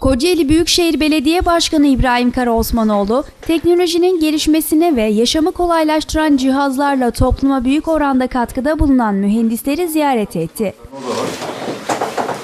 Kocaeli Büyükşehir Belediye Başkanı İbrahim Karaosmanoğlu, teknolojinin gelişmesine ve yaşamı kolaylaştıran cihazlarla topluma büyük oranda katkıda bulunan mühendisleri ziyaret etti.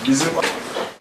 Bizim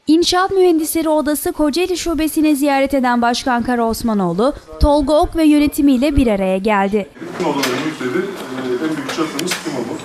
İnşaat Mühendisleri Odası Kocaeli Şubesi'ni ziyaret eden Başkan Karaosmanoğlu, Tolga Ok ve yönetimiyle bir araya geldi. bütün odaların yükledi. Ee, en büyük çatımız kim olur?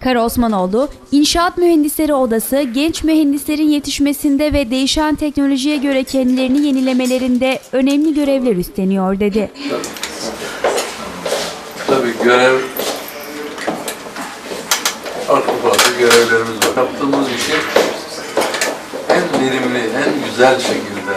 Karaosmanoğlu, İnşaat Mühendisleri Odası, genç mühendislerin yetişmesinde ve değişen teknolojiye göre kendilerini yenilemelerinde önemli görevler üstleniyor dedi. Tabii görev farklı farklı görevlerimiz var. Yaptığımız işi en verimli, en güzel şekilde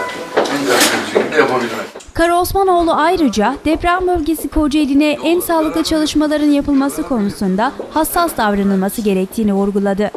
yapabilmek. Karaosmanoğlu ayrıca deprem bölgesi Kocaeli'ne en sağlıklı çalışmaların yapılması konusunda hassas davranılması gerektiğini vurguladı.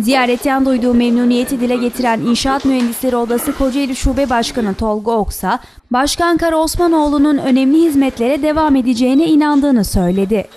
Ziyaretten duyduğu memnuniyeti dile getiren İnşaat Mühendisleri Odası Kocaeli Şube Başkanı Tolga Oksa, Başkan Karaosmanoğlu'nun önemli hizmetlere devam edeceğine inandığını söyledi.